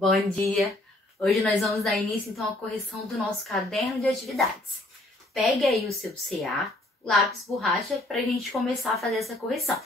Bom dia! Hoje nós vamos dar início então à correção do nosso caderno de atividades. Pegue aí o seu CA, lápis, borracha, para a gente começar a fazer essa correção.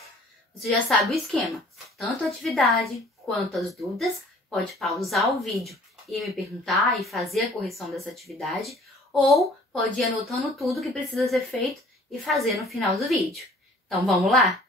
Você já sabe o esquema, tanto a atividade quanto as dúvidas, pode pausar o vídeo e me perguntar e fazer a correção dessa atividade, ou pode ir anotando tudo que precisa ser feito e fazer no final do vídeo. Então vamos lá?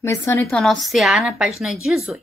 Começando então nosso CA na página 18.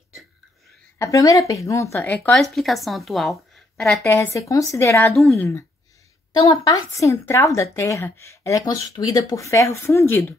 A primeira pergunta é qual a explicação atual para a Terra ser considerada um ímã. Então, a parte central da Terra é constituída por ferro fundido.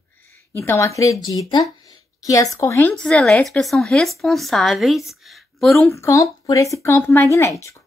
Então, acredita que as correntes elétricas são responsáveis por um campo, por esse campo magnético.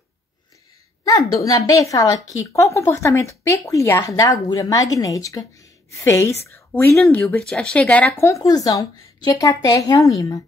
Na, do, na B fala que qual comportamento peculiar da agulha magnética fez William Gilbert a chegar à conclusão de que a Terra é um imã.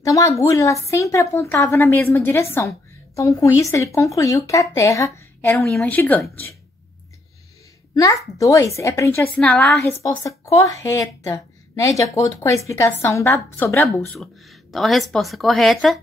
Então a agulha ela sempre apontava na mesma direção. Então com isso ele concluiu que a Terra era um imã gigante. Na 2 é para a gente assinalar a resposta correta, né, de acordo com a explicação da, sobre a bússola. Então a resposta correta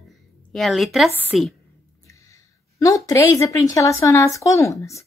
é a letra C. No 3 é para a gente relacionar as colunas.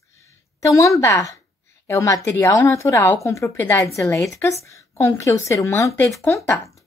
Então ambar é o material natural com propriedades elétricas com que o ser humano teve contato.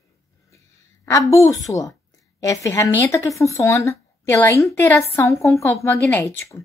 A bússola é a ferramenta que funciona pela interação com o campo magnético.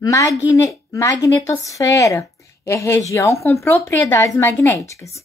Magne magnetosfera é região com propriedades magnéticas.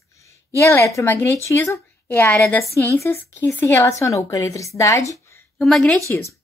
E eletromagnetismo é a área das ciências que se relacionou com a eletricidade e o magnetismo.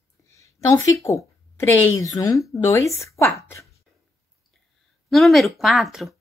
Então ficou 3, 1, 2, 4. No número 4,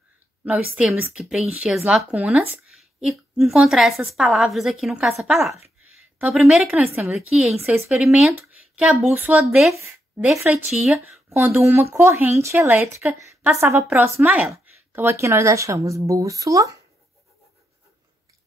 nós temos que preencher as lacunas e encontrar essas palavras aqui no caça-palavra. Então, a primeira que nós temos aqui é em seu experimento que a bússola def defletia quando uma corrente elétrica passava próximo a ela. Então, aqui nós achamos bússola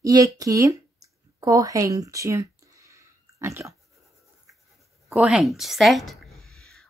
e aqui corrente. Aqui, ó. Corrente, certo?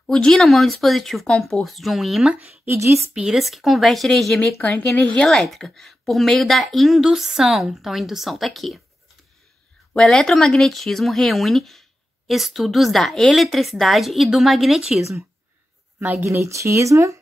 O dínamo é um dispositivo composto de um ímã e de espiras que converte energia mecânica em energia elétrica por meio da indução. Então, a indução está aqui. O eletromagnetismo reúne estudos da eletricidade e do magnetismo. Magnetismo,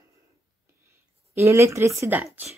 eletricidade.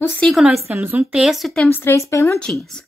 No 5, nós temos um texto e temos três perguntinhas.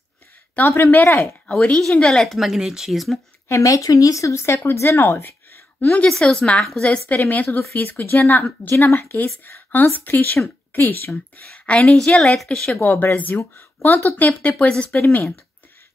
Então, a primeira é: a origem do eletromagnetismo remete ao início do século XIX. Um de seus marcos é o experimento do físico dinamarquês Hans Christian. Christian. A energia elétrica chegou ao Brasil quanto tempo depois do experimento?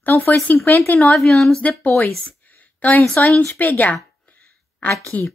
Então foi 59 anos depois. Então é só a gente pegar aqui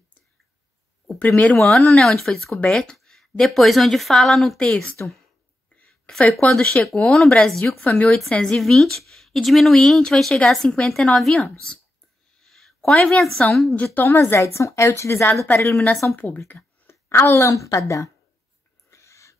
o primeiro ano, né, onde foi descoberto, depois onde fala no texto que foi quando chegou no Brasil, que foi 1820, e diminuir, a gente vai chegar a 59 anos. Com a invenção de Thomas Edison é utilizado para iluminação pública. A lâmpada.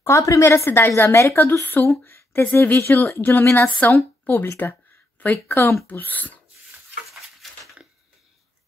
Qual a primeira cidade da América do Sul ter serviço de iluminação pública? Foi Campos.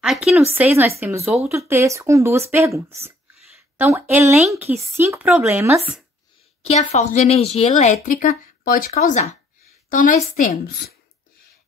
Aqui no 6 nós temos outro texto com duas perguntas. Então, elenque cinco problemas que a falta de energia elétrica pode causar. Então, nós temos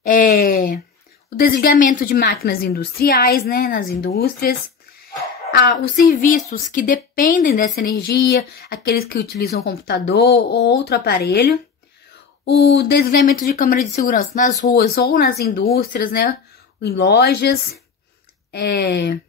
é, o desligamento de máquinas industriais, né, nas indústrias, ah, os serviços que dependem dessa energia, aqueles que utilizam computador ou outro aparelho, o desligamento de câmera de segurança nas ruas ou nas indústrias, né, em lojas, é,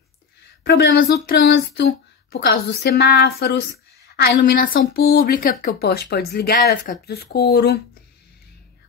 problemas no trânsito por causa dos semáforos, a iluminação pública, porque o poste pode desligar, vai ficar tudo escuro,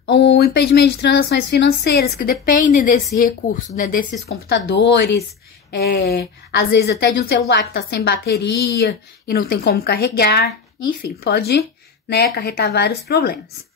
o impedimento de transações financeiras que dependem desse recurso, né, desses computadores, é, às vezes até de um celular que está sem bateria e não tem como carregar, enfim, pode né, acarretar vários problemas.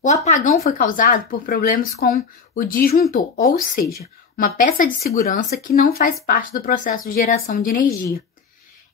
O apagão foi causado por problemas com o disjuntor, ou seja, uma peça de segurança que não faz parte do processo de geração de energia.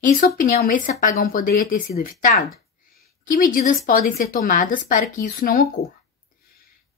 Em sua opinião, esse apagão poderia ter sido evitado? Que medidas podem ser tomadas para que isso não ocorra?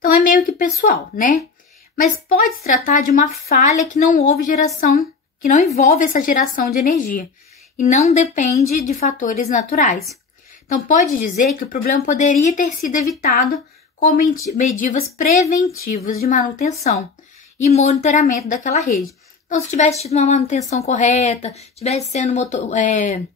Então é meio que pessoal, né? Mas pode se tratar de uma falha que não houve geração, que não envolve essa geração de energia e não depende de fatores naturais. Então pode dizer que o problema poderia ter sido evitado com medidas preventivas de manutenção e monitoramento daquela rede. Então, se tivesse tido uma manutenção correta, tivesse sendo motor, é,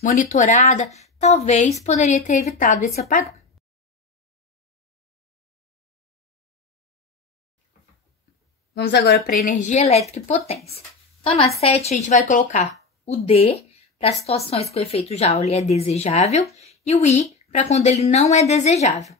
monitorada, talvez poderia ter evitado esse apagão. Vamos agora para energia elétrica e potência. Então, na 7, a gente vai colocar o D para situações que o efeito Joule é desejável e o I para quando ele não é desejável.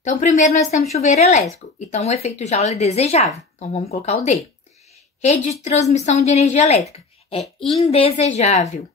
Então, primeiro nós temos chuveiro elétrico. Então, o efeito Joule é desejável. Então, vamos colocar o D. Rede de transmissão de energia elétrica é indesejável.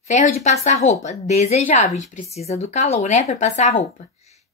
Ferro de passar roupa, desejável. A gente precisa do calor, né, para passar roupa.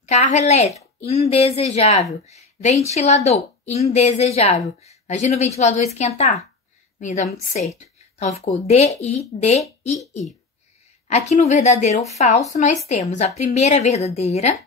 Carro elétrico, indesejável. Ventilador, indesejável. Imagina o ventilador esquentar. Não ia dar muito certo. Então, ficou D, I, D, I, I. Aqui no verdadeiro ou falso, nós temos a primeira verdadeira,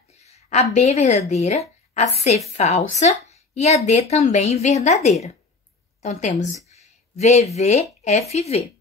a B verdadeira, a C falsa e a D também verdadeira. Então, temos VV, FV.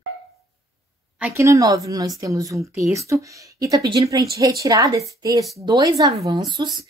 Aqui no 9 nós temos um texto e está pedindo para a gente retirar desse texto dois avanços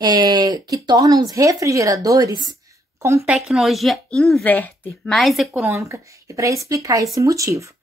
é, que tornam os refrigeradores com tecnologia inverter, mais econômica, e para explicar esse motivo.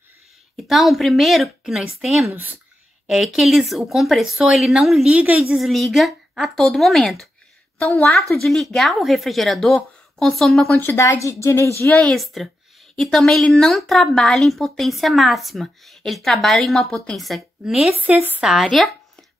Então, o primeiro que nós temos é que eles, o compressor ele não liga e desliga a todo momento. Então, o ato de ligar o refrigerador consome uma quantidade de energia extra. E também ele não trabalha em potência máxima. Ele trabalha em uma potência necessária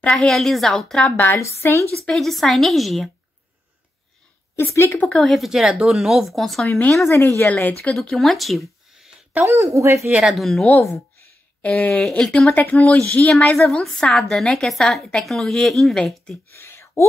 para realizar o trabalho sem desperdiçar energia. Explique por que o refrigerador novo consome menos energia elétrica do que um antigo. Então, o refrigerador novo, é, ele tem uma tecnologia mais avançada, né? Que essa tecnologia inverte. O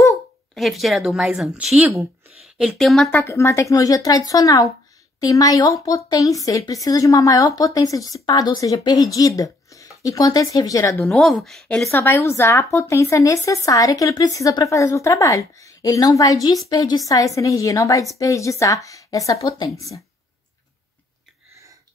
refrigerador mais antigo, ele tem uma, uma tecnologia tradicional, tem maior potência, ele precisa de uma maior potência dissipada, ou seja, perdida. Enquanto esse refrigerador novo, ele só vai usar a potência necessária que ele precisa para fazer o trabalho. Ele não vai desperdiçar essa energia, não vai desperdiçar essa potência.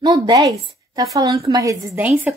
No 10, está falando que uma residência,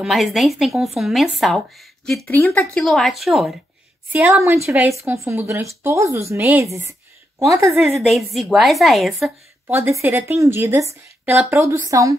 uma residência tem consumo mensal de 30 kWh. Se ela mantiver esse consumo durante todos os meses, quantas residências iguais a essa podem ser atendidas pela produção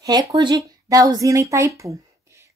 recorde da usina Itaipu?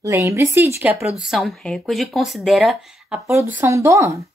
Lembre-se de que a produção recorde considera a produção do ano.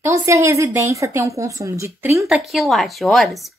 Então, se a residência tem um consumo de 30 kWh,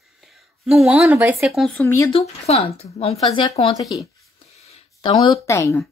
no ano vai ser consumido quanto? Vamos fazer a conta aqui. Então, eu tenho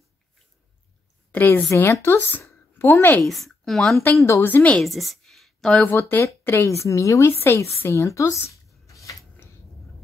300 por mês. Um ano tem 12 meses. Então, eu vou ter 3.600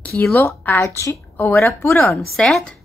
kWh por ano, certo?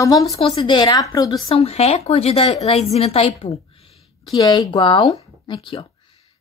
Então, vamos considerar a produção recorde da, da Taipu, que é igual, aqui, ó,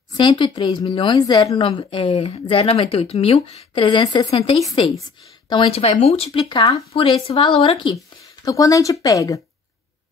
103 milhões 098 mil 366. Então, a gente vai multiplicar por esse valor aqui. Então, quando a gente pega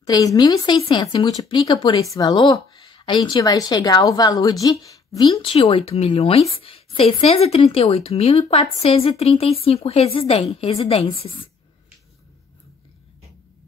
3.600 e multiplica por esse valor, a gente vai chegar ao valor de 28 milhões 638 mil e 435 residências.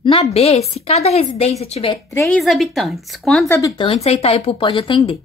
Na B, se cada residência tiver três habitantes, quantos habitantes a Itaipu pode atender?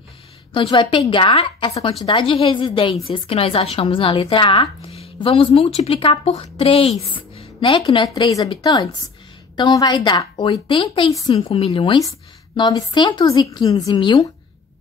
Então, a gente vai pegar essa quantidade de residências que nós achamos na letra A e vamos multiplicar por 3, né? Que não é 3 habitantes. Então, vai dar 85 milhões 915 mil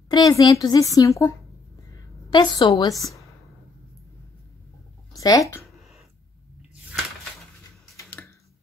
305 pessoas. Certo?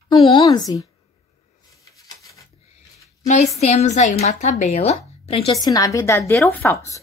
No 11, nós temos aí uma tabela para a gente assinar verdadeiro ou falso.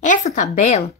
Essa tabela,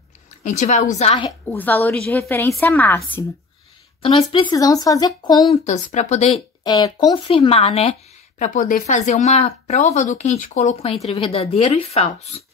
a gente vai usar os valores de referência máximo. Então, nós precisamos fazer contas para poder é, confirmar, né? Para poder fazer uma prova do que a gente colocou entre verdadeiro e falso.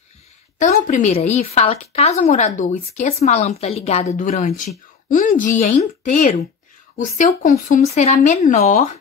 Então, no primeiro aí, fala que caso o morador esqueça uma lâmpada ligada durante um dia inteiro, o seu consumo será menor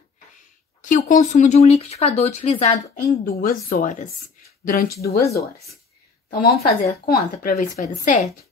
que o consumo de um liquidificador utilizado em duas horas, durante duas horas. Então, vamos fazer a conta para ver se vai dar certo?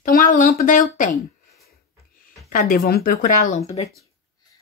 Então, a lâmpada eu tenho. Cadê? Vamos procurar a lâmpada aqui.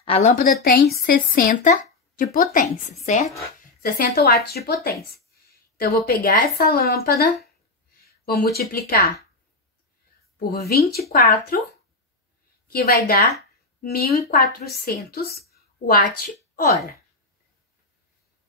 A lâmpada tem 60 de potência, certo? 60 watts de potência. Então, eu vou pegar essa lâmpada, vou multiplicar por 24, que vai dar 1.400 watt-hora.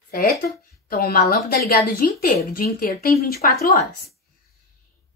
Certo? Então, uma lâmpada ligada o dia inteiro. O dia inteiro tem 24 horas.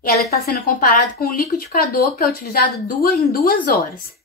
Ela está sendo comparada com o liquidificador que é utilizado duas, em duas horas.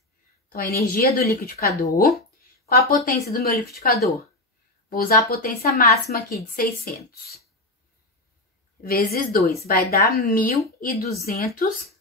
Então, a energia do liquidificador. Qual a potência do meu liquidificador? Vou usar a potência máxima aqui de 600. Vezes 2. Vai dar 1.200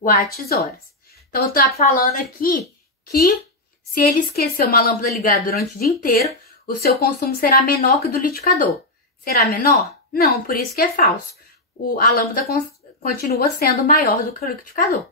watts-horas. Então, tá falando aqui que se ele esquecer uma lâmpada ligada durante o dia inteiro, o seu consumo será menor que o do liquidificador. Será menor? Não, por isso que é falso. O, a lâmpada con continua sendo maior do que o liquidificador.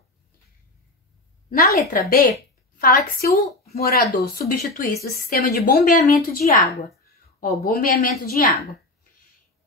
Na letra B, fala que se o morador substituísse o sistema de bombeamento de água, ó, bombeamento de água,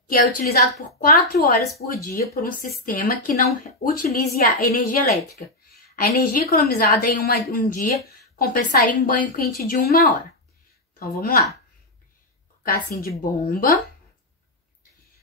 que é utilizado por 4 horas por dia por um sistema que não utilize a energia elétrica. A energia economizada em uma, um dia compensaria um banho quente de uma hora. Então vamos lá. Vou colocar assim de bomba.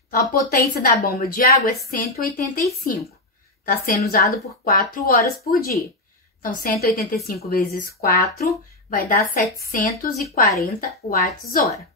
Então a potência da bomba de água é 185. Está sendo usado por 4 horas por dia. Então 185 vezes 4 vai dar 740 watts hora.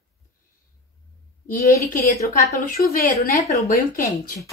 E ele queria trocar pelo chuveiro, né? Pelo banho quente.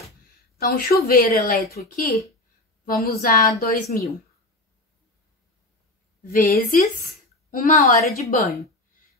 Então, o chuveiro elétrico aqui, vamos usar 2.000 vezes uma hora de banho.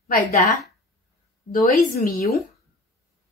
Vai dar 2.000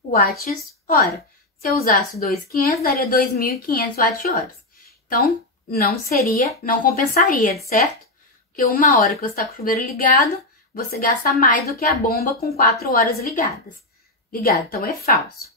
watts hora. Se eu usasse 2.500, daria 2.500 watts horas. Então, não seria, não compensaria, certo? Porque uma hora que você está com o chuveiro ligado, você gasta mais do que a bomba com 4 horas ligadas ligado. Então, é falso.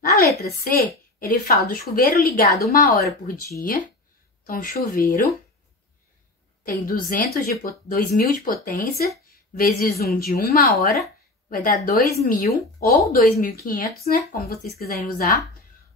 Na letra C, ele fala do chuveiro ligado uma hora por dia. Então, chuveiro tem 200 de, 2.000 de potência, vezes 1 de uma hora, vai dar 2.000 ou 2.500, né? Como vocês quiserem usar,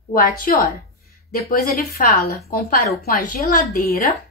watt-hora. Depois ele fala, comparou com a geladeira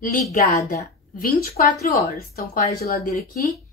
ligada 24 horas. Então, qual é a geladeira aqui?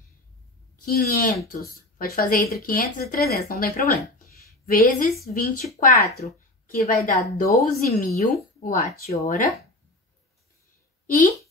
500 Pode fazer entre 500 e 300, não tem problema. Vezes 24, que vai dar 12 mil watt-hora. E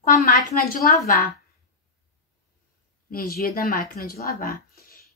com a máquina de lavar. Energia da máquina de lavar.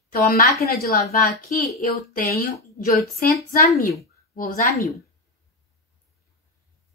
Então, a máquina de lavar aqui, eu tenho de 800 a 1000. Vou usar 1000.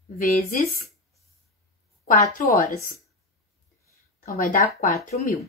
Vezes 4 horas. Então, vai dar 4 mil.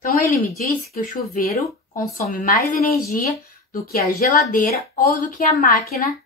Então ele me disse que o chuveiro consome mais energia do que a geladeira ou do que a máquina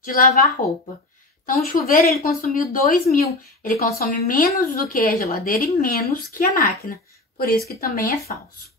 de lavar roupa. Então o chuveiro ele consumiu 2 mil, ele consome menos do que a geladeira e menos que a máquina. Por isso que também é falso.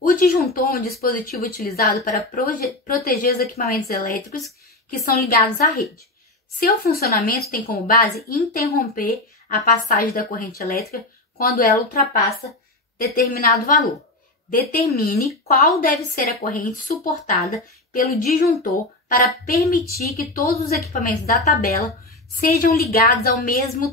O disjuntor é um dispositivo utilizado para proteger os equipamentos elétricos que são ligados à rede. Seu funcionamento tem como base interromper a passagem da corrente elétrica quando ela ultrapassa determinado valor. Determine qual deve ser a corrente suportada pelo disjuntor para permitir que todos os equipamentos da tabela sejam ligados ao mesmo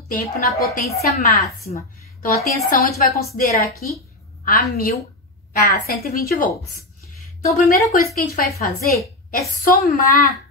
tempo na potência máxima. Então, atenção, a gente vai considerar aqui a 1000 a 120 volts. Então, a primeira coisa que a gente vai fazer é somar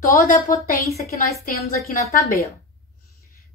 toda a potência que nós temos aqui na tabela.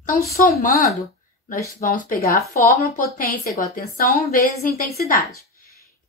Então, somando, nós vamos pegar a fórmula potência igual a tensão vezes intensidade.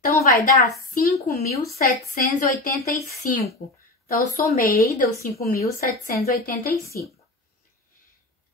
Então, vai dar 5.785. Então, eu somei, deu 5.785.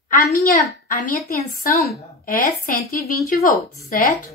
A minha, a minha tensão é 120 volts, certo?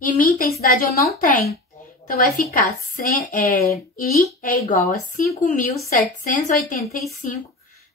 E minha intensidade eu não tenho. Então, vai ficar, é, I é igual a 5.785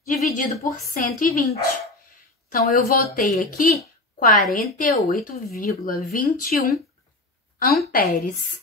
dividido por 120. Então, eu voltei aqui 48,21 amperes.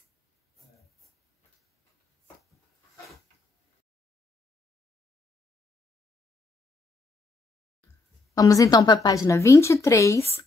Vamos então para a página 23,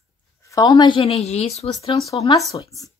formas de energia e suas transformações.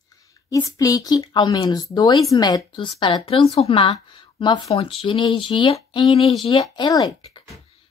Explique ao menos dois métodos para transformar uma fonte de energia em energia elétrica.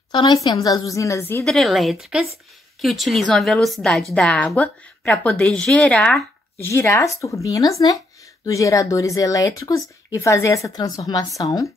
Então, nós temos as usinas hidrelétricas, que utilizam a velocidade da água para poder gerar girar as turbinas, né, dos geradores elétricos e fazer essa transformação.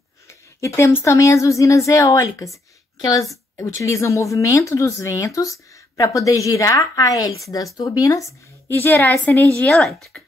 E temos também as usinas eólicas, que elas utilizam o movimento dos ventos para poder girar a hélice das turbinas e gerar essa energia elétrica.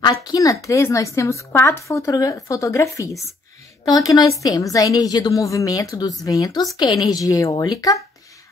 Aqui na 3 nós temos quatro fotogra fotografias. Então aqui nós temos a energia do movimento dos ventos, que é a energia eólica.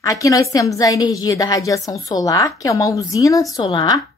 Aqui nós temos a energia da radiação solar, que é uma usina solar.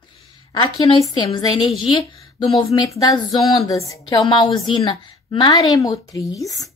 Aqui nós temos a energia do movimento das ondas, que é uma usina maremotriz.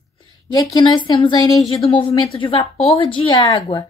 E aqui nós temos a energia do movimento de vapor de água,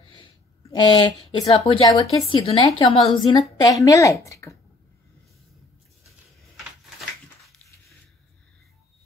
é, esse vapor de água aquecido, né? Que é uma usina termoelétrica.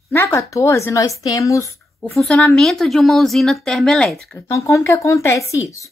Na 14, nós temos o funcionamento de uma usina termoelétrica. Então, como que acontece isso?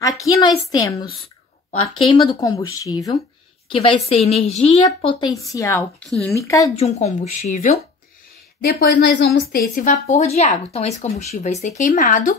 Aqui nós temos a queima do combustível, que vai ser energia potencial química de um combustível. Depois nós vamos ter esse vapor de água. Então, esse combustível vai ser queimado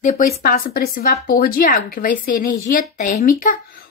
depois passa para esse vapor de água, que vai ser energia térmica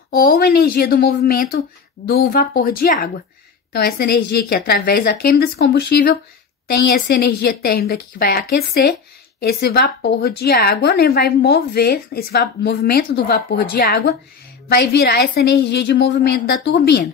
ou energia do movimento do vapor de água. Então, essa energia aqui, através da queima desse combustível, tem essa energia térmica aqui que vai aquecer. Esse vapor de água, né, vai mover, esse movimento do vapor de água vai virar essa energia de movimento da turbina.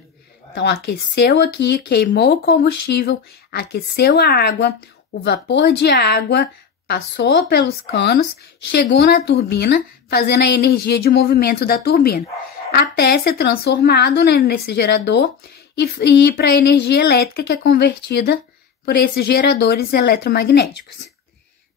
Então, aqueceu aqui, queimou o combustível, aqueceu a água, o vapor de água passou pelos canos, chegou na turbina, fazendo a energia de movimento da turbina, até ser transformado né, nesse gerador e, e ir para a energia elétrica que é convertida por esses geradores eletromagnéticos.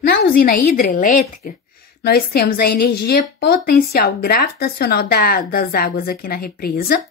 Na usina hidrelétrica, nós temos a energia potencial gravitacional da, das águas aqui na represa.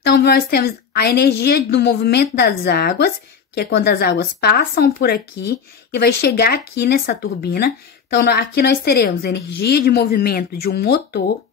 Então, nós temos a energia do movimento das águas, que é quando as águas passam por aqui e vai chegar aqui nessa turbina. Então, aqui nós teremos energia de movimento de um motor.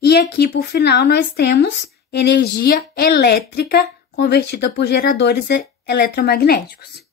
E aqui, por final, nós temos energia elétrica convertida por geradores eletromagnéticos.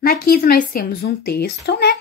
Na quinta, nós temos um texto, né?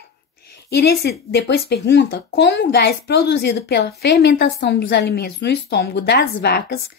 E nesse, depois pergunta como o gás produzido pela fermentação dos alimentos no estômago das vacas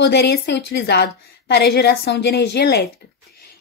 poderia ser utilizado para a geração de energia elétrica.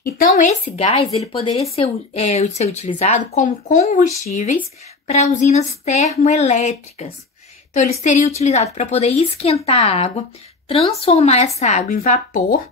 Então, esse gás ele poderia ser, é, ser utilizado como combustíveis para usinas termoelétricas. Então, ele seria utilizado para poder esquentar a água, transformar essa água em vapor,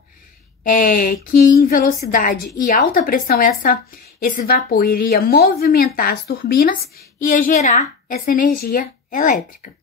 é, que em velocidade e alta pressão essa, esse vapor iria movimentar as turbinas e ia gerar essa energia elétrica.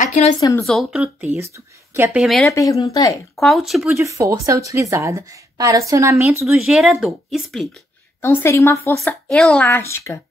Aqui nós temos outro texto, que a primeira pergunta é: qual tipo de força é utilizada para acionamento do gerador. Explique. Então, seria uma força elástica.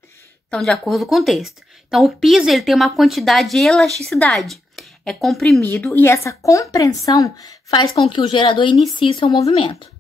Então, de acordo com o texto. Então, o piso ele tem uma quantidade de elasticidade. É comprimido e essa compreensão faz com que o gerador inicie seu movimento.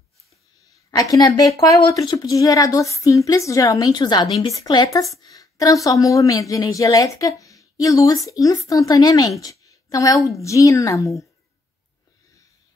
Aqui na B, qual é outro tipo de gerador simples, geralmente usado em bicicletas, transforma o movimento de energia elétrica e luz instantaneamente? Então, é o dínamo.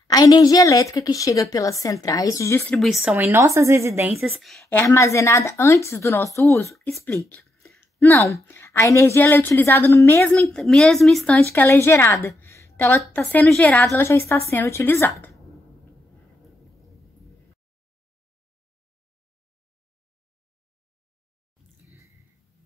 A energia elétrica que chega pelas centrais de distribuição em nossas residências é armazenada antes do nosso uso? Explique. Não. A energia é utilizada no mesmo, mesmo instante que ela é gerada. Então, ela está sendo gerada, ela já está sendo utilizada.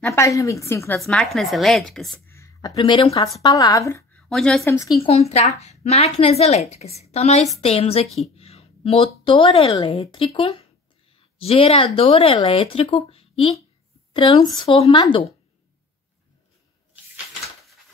Na página 25 das máquinas elétricas, a primeira é um caça-palavra, onde nós temos que encontrar máquinas elétricas. Então, nós temos aqui motor elétrico, gerador elétrico e transformador.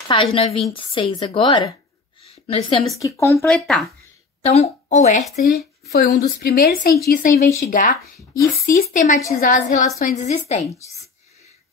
Página 26 agora, nós temos que completar. Então, Oersted foi um dos primeiros cientistas a investigar e sistematizar as relações existentes.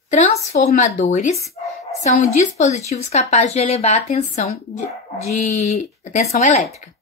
Transformadores são dispositivos capazes de elevar a tensão, de, de, a tensão elétrica.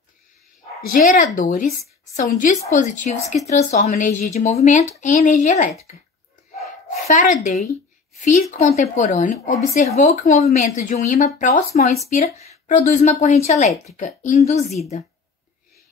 Geradores são dispositivos que transformam energia de movimento em energia elétrica. Faraday, físico contemporâneo, observou que o movimento de um ímã próximo ao inspira produz uma corrente elétrica induzida.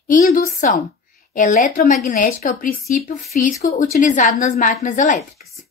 Indução eletromagnética é o princípio físico utilizado nas máquinas elétricas.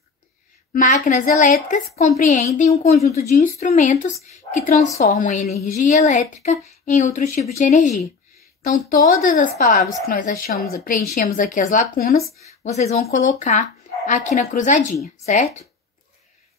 Máquinas elétricas compreendem um conjunto de instrumentos que transformam a energia elétrica em outros tipos de energia. Então, todas as palavras que nós achamos, preenchemos aqui as lacunas, vocês vão colocar aqui na cruzadinha, certo?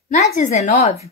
Na 19,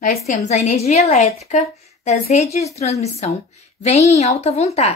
nós temos a energia elétrica das redes de transmissão vem em alta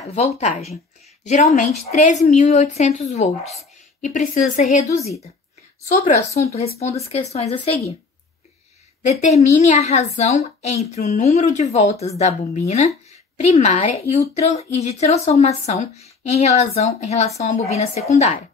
voltagem, geralmente 13.800 volts, e precisa ser reduzida. Sobre o assunto, responda as questões a seguir. Determine a razão entre o número de voltas da bobina primária e, o e de transformação em relação, em relação à bobina secundária.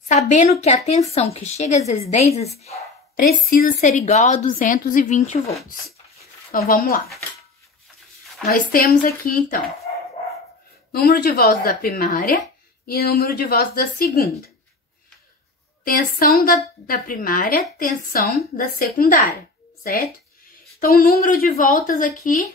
Sabendo que a tensão que chega às residências precisa ser igual a 220 volts. Então vamos lá. Nós temos aqui então número de volts da primária e número de volts da segunda. Tensão da, da primária, tensão da secundária, certo? Então, o número de voltas aqui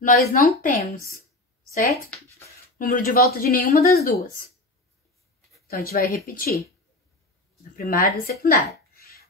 nós não temos, certo? Número de volta de nenhuma das duas. Então, a gente vai repetir. Da primária e da secundária.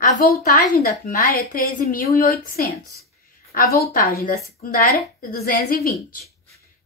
A voltagem da primária é 13.800. A voltagem da secundária é 220.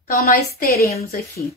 Então, nós teremos aqui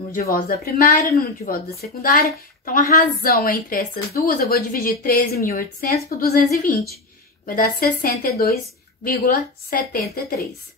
número de voltas da primária, número de voltas da secundária. Então, a razão entre essas duas, eu vou dividir 13.800 por 220. Vai dar 62,73.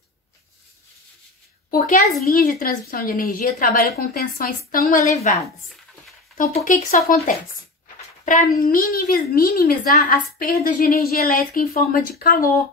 Por que as linhas de transmissão de energia trabalham com tensões tão elevadas? Então, por que, que isso acontece? Para minimizar as perdas de energia elétrica em forma de calor,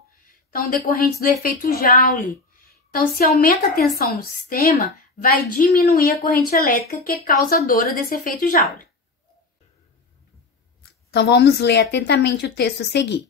então decorrentes do efeito Joule. Então, se aumenta a tensão no sistema, vai diminuir a corrente elétrica que é causadora desse efeito Joule. Então, vamos ler atentamente o texto a seguir.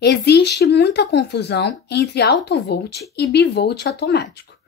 Existe muita confusão entre alto volt e bivolt automático.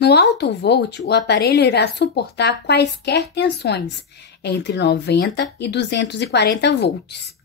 No alto volt, o aparelho irá suportar quaisquer tensões entre 90 e 240 volts.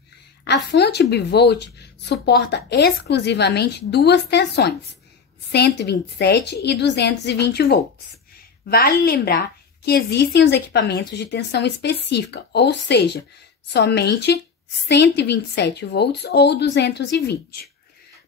A fonte bivolt suporta exclusivamente duas tensões, 127 e 220 volts. Vale lembrar que existem os equipamentos de tensão específica, ou seja, somente 127 volts ou 220.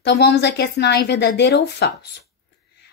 Então vamos aqui assinar em verdadeiro ou falso.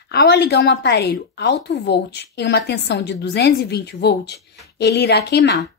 Ao ligar um aparelho alto volt em uma tensão de 220 volts, ele irá queimar.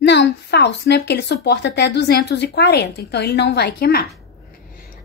Não, falso, né? Porque ele suporta até 240, então ele não vai queimar.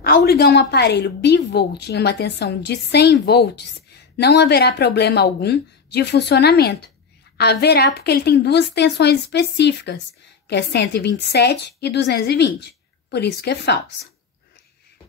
Ao ligar um aparelho bivolt em uma tensão de 100 volts, não haverá problema algum de funcionamento. Haverá porque ele tem duas tensões específicas, que é 127 e 220, por isso que é falsa.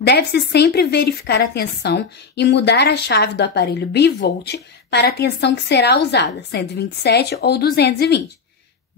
Deve-se sempre verificar a tensão e mudar a chave do aparelho bivolt para a tensão que será usada, 127 ou 220.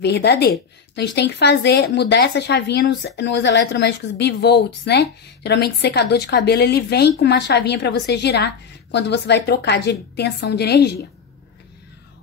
Verdadeiro. Então a gente tem que fazer, mudar essa chavinha nos, nos eletrodomésticos bivolts, né? Geralmente secador de cabelo ele vem com uma chavinha para você girar quando você vai trocar de tensão de energia.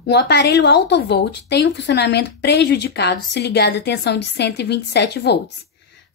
O aparelho alto volt tem um funcionamento prejudicado se ligado à tensão de 127 volts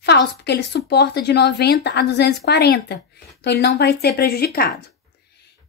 falso, porque ele suporta de 90 a 240. Então, ele não vai ser prejudicado.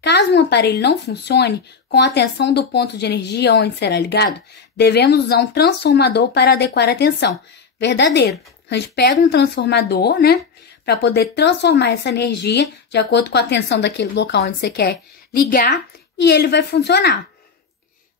Caso um aparelho não funcione, com a tensão do ponto de energia onde será ligado, devemos usar um transformador para adequar a tensão. Verdadeiro. A gente pega um transformador, né? Para poder transformar essa energia de acordo com a tensão daquele local onde você quer ligar e ele vai funcionar.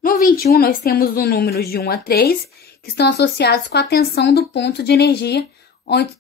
No 21, nós temos o número de 1 a 3, que estão associados com a tensão do ponto de energia onde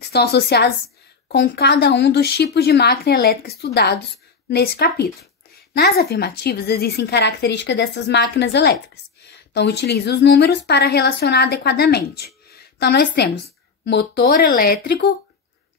estão associados com cada um dos tipos de máquina elétrica estudados nesse capítulo. Nas afirmativas, existem características dessas máquinas elétricas. Então, utilize os números para relacionar adequadamente. Então, nós temos motor elétrico,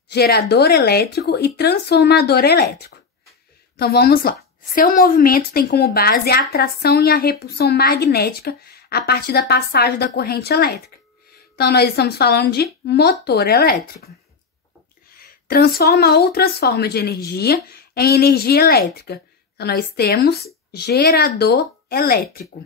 gerador elétrico e transformador elétrico. Então, vamos lá. Seu movimento tem como base a atração e a repulsão magnética a partir da passagem da corrente elétrica. Então, nós estamos falando de motor elétrico. Transforma outras formas de energia em energia elétrica. Então, nós temos gerador elétrico.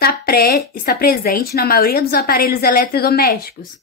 Está, pré, está presente na maioria dos aparelhos eletrodomésticos,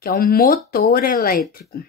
que é o motor elétrico.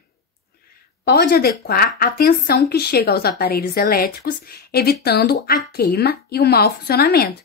Pode adequar a tensão que chega aos aparelhos elétricos, evitando a queima e o mau funcionamento.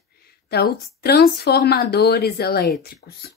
Então, os transformadores elétricos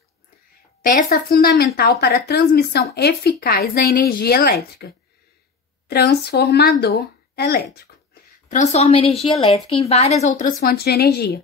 peça fundamental para a transmissão eficaz da energia elétrica. Transformador elétrico. transforma energia elétrica em várias outras fontes de energia.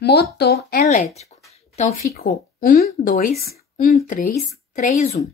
Motor elétrico. Então ficou 1, 2, 1, 3, 3, 1.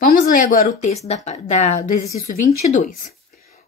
Vamos ler agora o texto da, da, do exercício 22.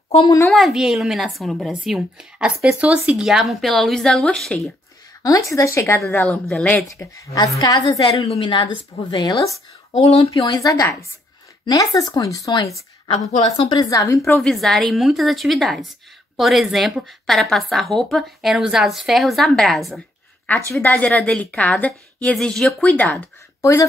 Como não havia iluminação no Brasil, as pessoas se guiavam pela luz da lua cheia. Antes da chegada da lâmpada elétrica, as uhum. casas eram iluminadas por velas ou lampiões a gás. Nessas condições, a população precisava improvisar em muitas atividades. Por exemplo, para passar roupa eram usados ferros à brasa. A atividade era delicada e exigia cuidado, pois a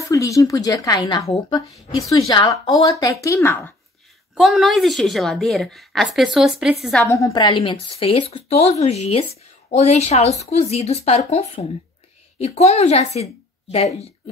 fuligem podia cair na roupa e sujá-la ou até queimá-la. Como não existia geladeira, as pessoas precisavam comprar alimentos frescos todos os dias ou deixá-los cozidos para o consumo. E como já, se,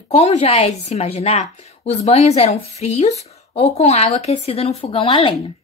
como já é de se imaginar, os banhos eram frios ou com água aquecida no fogão a lenha.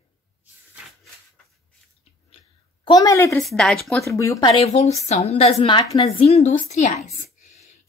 Como a eletricidade contribuiu para a evolução das máquinas industriais?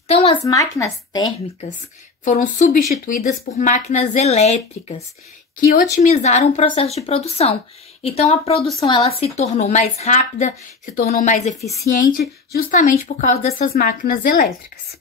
Então, as máquinas térmicas foram substituídas por máquinas elétricas que otimizaram o processo de produção então a produção ela se tornou mais rápida, se tornou mais eficiente, justamente por causa dessas máquinas elétricas.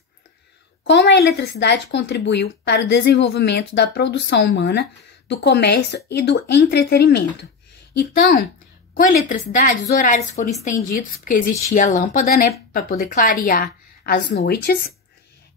Como a eletricidade contribuiu para o desenvolvimento da produção humana, do comércio e do entretenimento. Então, com a eletricidade, os horários foram estendidos, porque existia lâmpada, né, para poder clarear as noites.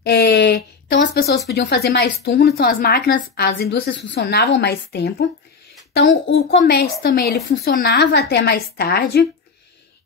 É, então, as pessoas podiam fazer mais turnos, então as máquinas, as indústrias funcionavam mais tempo. Então, o comércio também ele funcionava até mais tarde.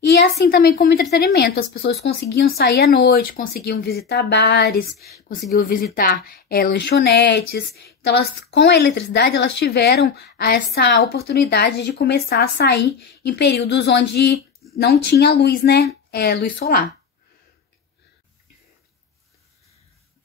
E assim também como entretenimento, as pessoas conseguiam sair à noite, conseguiam visitar bares, conseguiam visitar é, lanchonetes. Então, elas, com a eletricidade, elas tiveram essa oportunidade de começar a sair em períodos onde não tinha luz, né? É, luz solar.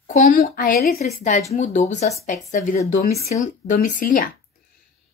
Como a eletricidade mudou os aspectos da vida domiciliar.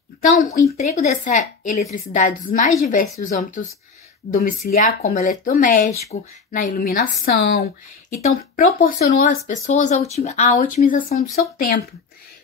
Então, o emprego dessa eletricidade nos mais diversos âmbitos domiciliar, como eletrodoméstico, na iluminação, então proporcionou às pessoas a, a otimização do seu tempo.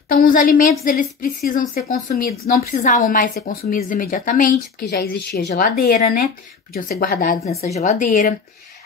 Então, os alimentos eles precisam ser consumidos, não precisavam mais ser consumidos imediatamente, porque já existia geladeira, né? Podiam ser guardados nessa geladeira.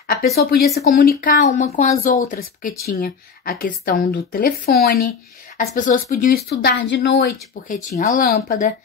A pessoa podia se comunicar uma com as outras, porque tinha a questão do telefone. As pessoas podiam estudar de noite porque tinha lâmpada.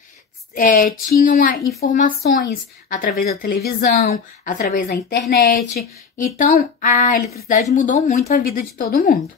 É, tinham informações através da televisão, através da internet. Então, a eletricidade mudou muito a vida de todo mundo.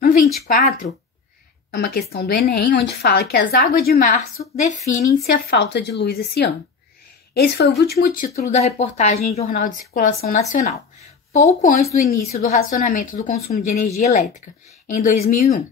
No 24, é uma questão do Enem, onde fala que as águas de março definem-se a falta de luz esse ano. Esse foi o último título da reportagem em Jornal de Circulação Nacional pouco antes do início do racionamento do consumo de energia elétrica, em 2001.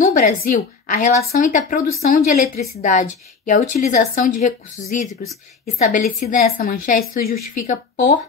No Brasil, a relação entre a produção de eletricidade e a utilização de recursos hídricos estabelecida nessa manchete se justifica por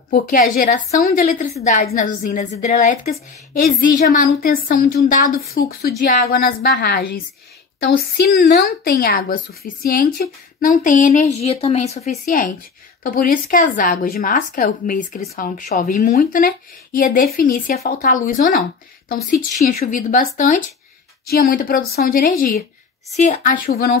porque a geração de eletricidade nas usinas hidrelétricas exige a manutenção de um dado fluxo de água nas barragens. Então, se não tem água suficiente, não tem energia também suficiente. Então, por isso que as águas de março, que é o mês que eles falam que chove muito, né? Ia definir se ia faltar luz ou não. Então, se tinha chovido bastante, tinha muita produção de energia. Se a chuva não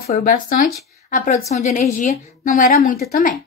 foi o bastante, a produção de energia não era muita também.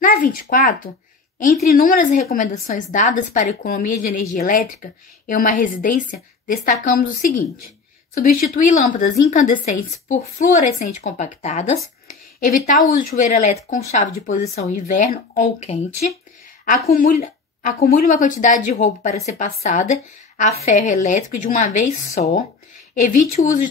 Na 24, entre inúmeras recomendações dadas para a economia de energia elétrica em uma residência, destacamos o seguinte: substituir lâmpadas incandescentes por fluorescentes compactadas, evitar o uso de chuveiro elétrico com chave de posição inverno ou quente, acumule, acumule uma quantidade de roupa para ser passada a ferro elétrico de uma vez só, evite o uso de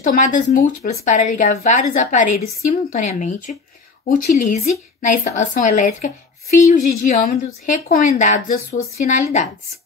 tomadas múltiplas para ligar vários aparelhos simultaneamente, utilize na instalação elétrica fios de diâmetros recomendados às suas finalidades.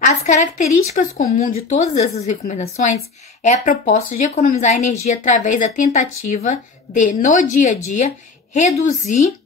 As características comuns de todas essas recomendações é a proposta de economizar energia através da tentativa de, no dia a dia, reduzir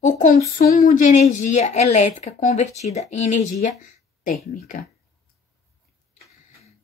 o consumo de energia elétrica convertida em energia térmica.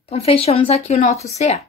Então, fechamos aqui o nosso CA.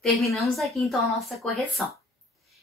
Terminamos aqui, então, a nossa correção.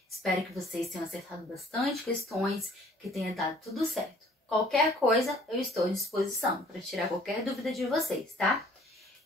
Espero que vocês tenham acertado bastante questões, que tenha dado tudo certo. Qualquer coisa, eu estou à disposição para tirar qualquer dúvida de vocês, tá?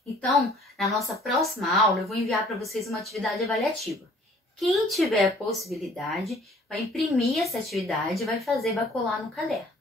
Então, na nossa próxima aula, eu vou enviar para vocês uma atividade avaliativa. Quem tiver a possibilidade vai imprimir essa atividade, vai fazer, vai colar no caderno.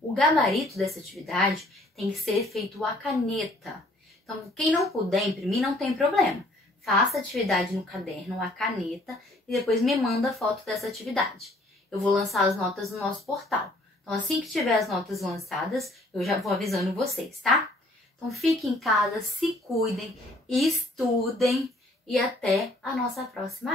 O gabarito dessa atividade tem que ser feito a caneta. Então, quem não puder imprimir, não tem problema. Faça a atividade no caderno, a caneta, e depois me manda foto dessa atividade. Eu vou lançar as notas no nosso portal. Então, assim que tiver as notas lançadas, eu já vou avisando vocês, tá? Então, fiquem em casa, se cuidem, estudem e até a nossa próxima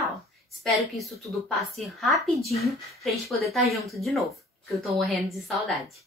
aula. Espero que isso tudo passe rapidinho pra gente poder estar junto de novo, porque eu tô morrendo de saudade.